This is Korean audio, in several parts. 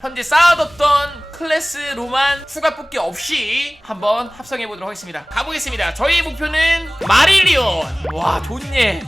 현재 쌓아뒀던 클래스 로만 추가 뽑기 없이 한번 합성해 보도록 하겠습니다. 가보겠습니다. 저희 목표는 마릴리온. 와 좋네.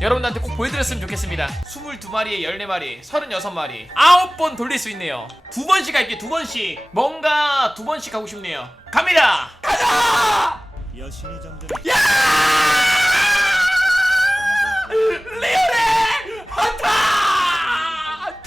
여러분들한테 꼭 보여드렸으면 좋겠습니다. 22마리에 14마리, 36마리, 9번 돌릴 수 있네요. 두 번씩 할게요, 두 번씩. 뭔가 두 번씩 하고 싶네요. 갑니다! 가자! 여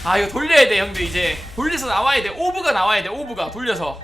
아 이거 돌려야 돼 형들 이제. 돌려서 나와야 돼. 오브가 나와야 돼 오브가. 돌려서.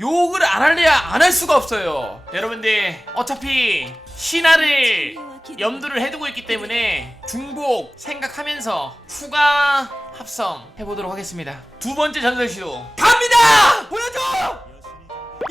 욕을 안 할래야 안 할 수가 없어요. 여러분들 어차피 신화를 염두를 해두고 있기 때문에 중복 생각하면서 추가 합성 해보도록 하겠습니다. 두 번째 전설 시도 갑니다! 보여줘!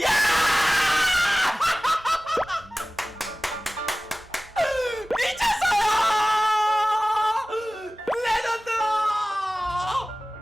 여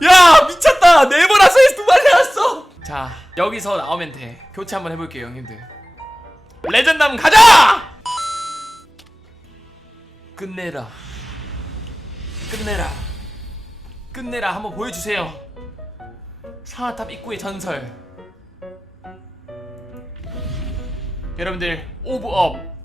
야 미쳤다! 네번 합성해서 두 마리 나왔어! 자 여기서 나오면 돼. 교체 한번 해볼게요 형님들. 레전드 한번 가자! 끝내라. 끝내라. 끝내라. 한번 보여주세요. 상하탑 입구의 전설. 여러분들 오브업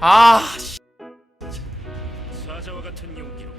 아, 씨. 사자와 같은 용기로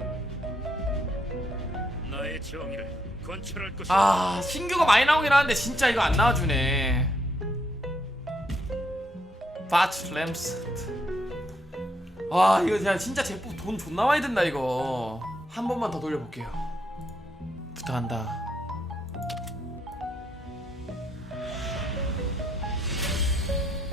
나의 정의를 관철할 것이다. 아, 신규가 많이 나오긴 하는데 진짜 이거 안 나와주네. 바츠 램스. 와, 이거 진짜 진짜 제품 돈 존나 많이 든다 이거. 한 번만 더 돌려볼게요. 부탁한다.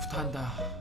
부탁한다.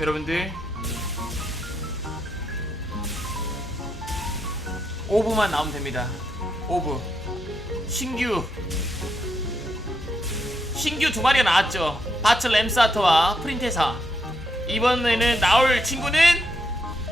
여러분들. 5부만 나오면 됩니다. 5부 신규. 신규 두 마리가 나왔죠. 바츠 램사터와 프린테사. 이번에는 나올 친구는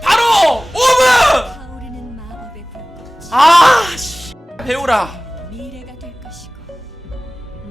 바로 5부! 타오르는 마법의 불꽃이 아 씨. 배우라. 미래가 될 것이고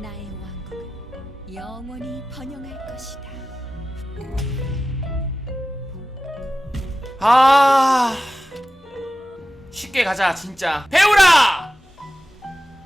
나의 왕국은 영원히 번영할 것이다. 아 쉽게 가자 진짜. 배우라!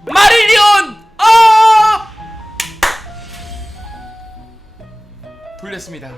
마릴리온 업 돌렸습니다.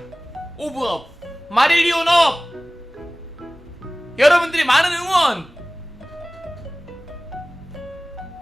오브업 마릴리온 업! 여러분들의 많은 응원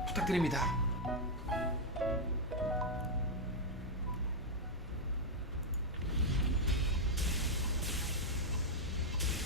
부탁드립니다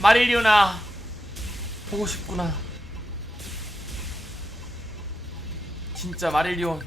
마릴리오나 보고 싶구나. 진짜 마릴리온.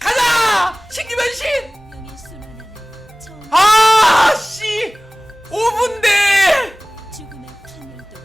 가자! 신규 변신! 운명의 순환하는 처음 아, 씨! 5분대! 죽음의 판결도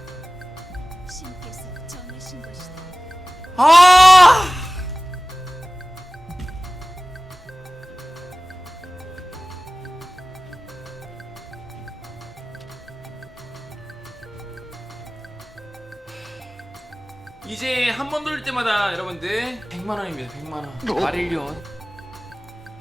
신께서 정하신 것이다. 아! 이제 한 번 돌릴 때마다 여러분들 100만 원입니다. 100만 원. 마릴리온.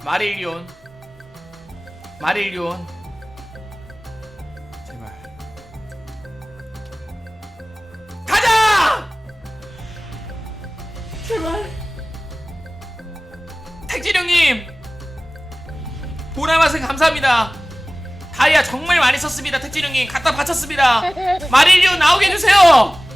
마릴리온. 마릴리온. 제발. 가자! 제발. 택진 형님. 보라맛은 감사합니다. 다이아 정말 많이 썼습니다. 택진 형님 갖다 바쳤습니다. 마릴리온 나오게 해주세요.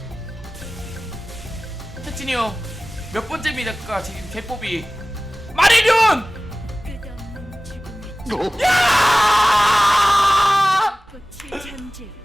형. 몇 번째입니까 지금! 끝없는 죽음의 야! 잠재우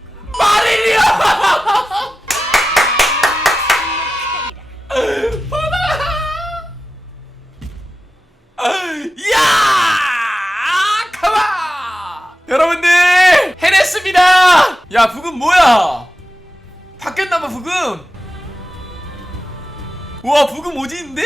와와 부금 오지인데?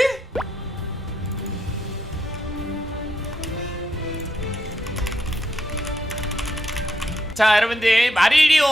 자 여러분들 마릴리온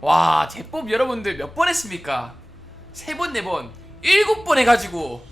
와 제법 여러분들 몇 번 했습니까? 세 번, 네 번, 일곱 번 해가지고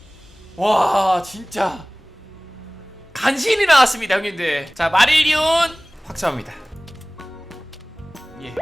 와 진짜 간신히 나왔습니다 형님들 자 마릴리온 확정합니다 예.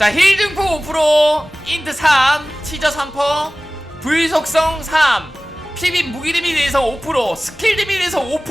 자 힐증포 5% 인트 3 치저 3% 불속성 3 PB 무기 데미지 대해서 5% 스킬 데미지 대해서 5%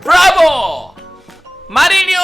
브라보! 마릴리온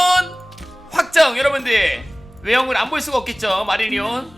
확정! 여러분들 외형을 안 볼 수가 없겠죠 마릴리온?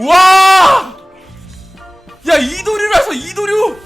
와! 야 이도류라서 이도류!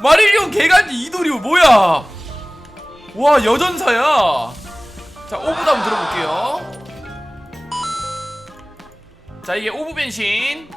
마릴리온 개간지 이도류 뭐야? 와 여전사야 자 오브도 한번 들어볼게요 자 이게 오브 변신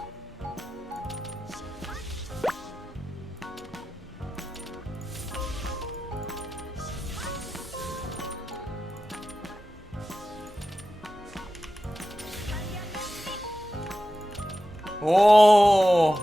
오.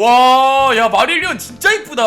와, 야 마릴리온 진짜 이쁘다.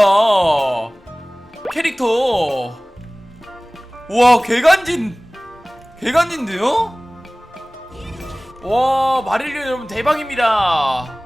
캐릭터. 와, 개간진. 개간진데요? 와, 마릴리온 여러분 대박입니다.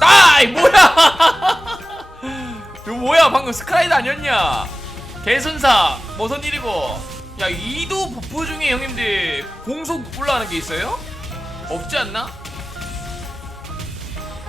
따이 뭐야? 이거 뭐야? 방금 스크라이드 아니었냐? 개순사 무슨 일이고? 야 이도 버프 중에 형님들 공속 올라가는 게 있어요? 없지 않나?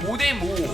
5대5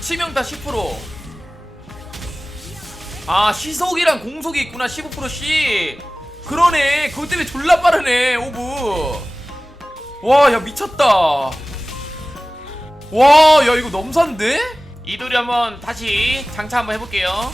치명타 10%. 아 시속이랑 공속이 있구나 15%씩. 그러네. 그것 때문에 졸라 빠르네 오브. 와야 미쳤다. 와, 야 이거 넘산데? 이돌이 한번 다시 장차 한번 해볼게요.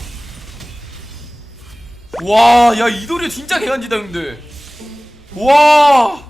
와, 야 이돌이 진짜 개간지다 형들. 와,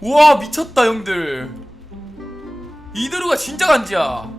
와 미쳤다 형들. 이도류가 진짜 간지야.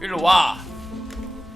일로 와.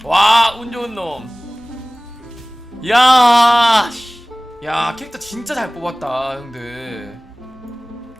와, 운 좋은 놈. 야, 씨. 야 캐릭터 진짜 잘 뽑았다 형들.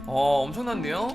어 엄청난데요?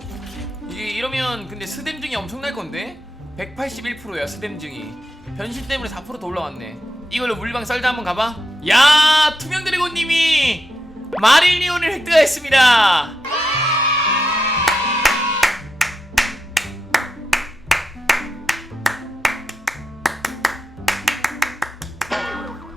이게 이러면 근데 스댐증이 엄청날 건데? 181%야 스댐증이. 변신 때문에 4%더 올라왔네. 이걸로 물방 썰다 한번 가봐. 야 투명 드래곤님이 마릴리온을 획득하였습니다.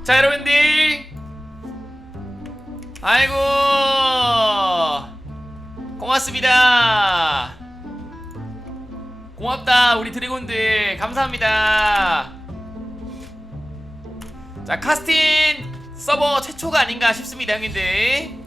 자 여러분들. 아이고. 고맙습니다. 고맙다 우리 드래곤들 감사합니다. 자 카스틴 서버 최초가 아닌가 싶습니다 형님들.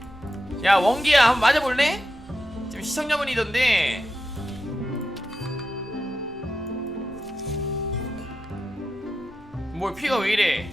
야 원기야 한번 맞아볼래? 지금 시청자분이던데. 뭘 피가 왜 이래?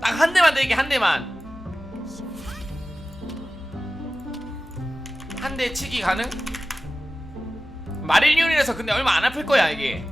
딱 한 대만 되게 한 대만. 한 대 치기 가능? 마릴리온이라서 근데 얼마 안 아플 거야 이게.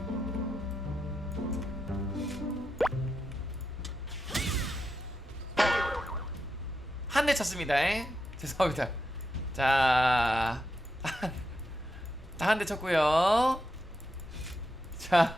한 대 쳤습니다. 에? 죄송합니다. 자, 한 대 쳤고요. 자,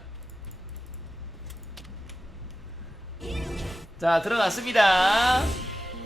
자 들어갔습니다.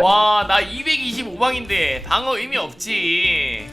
와, 나 225방인데 방어 의미 없지.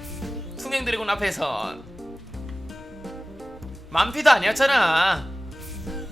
투명 드래곤 앞에선 만피도 아니었잖아.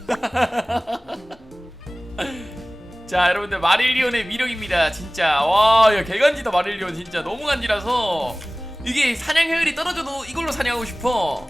자, 여러분들 마릴리온의 미력입니다. 진짜. 와, 야 개간지다 마릴리온 진짜 너무 간지라서 이게 사냥 효율이 떨어져도 이걸로 사냥하고 싶어.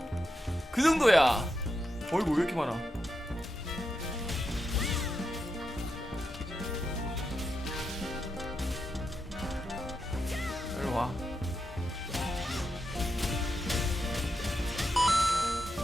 그 정도야. 어이구 왜 이렇게 많아?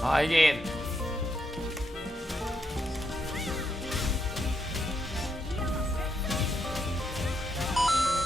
아 이게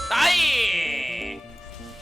나이!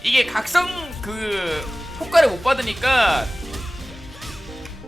이게 각성 그 효과를 못 받으니까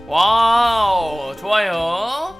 와우 좋아요.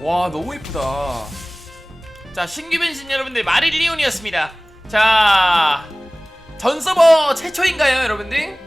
와 너무 이쁘다. 자 신규 변신 여러분들 마릴리온이었습니다. 자 전 서버 최초인가요 여러분들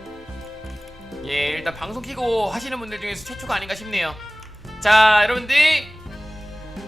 예 일단 방송 키고 하시는 분들 중에서 최초가 아닌가 싶네요. 자 여러분들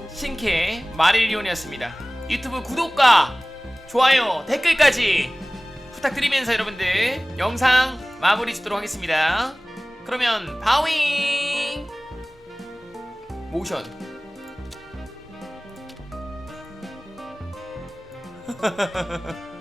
신캐 마릴리온이었습니다. 유튜브 구독과 좋아요 댓글까지 부탁드리면서 여러분들 영상 마무리 짓도록 하겠습니다. 그러면 바윙 모션.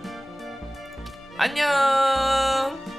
안녕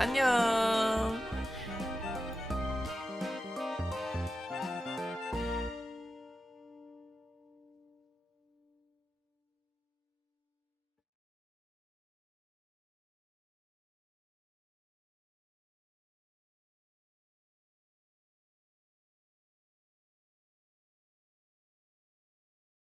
안녕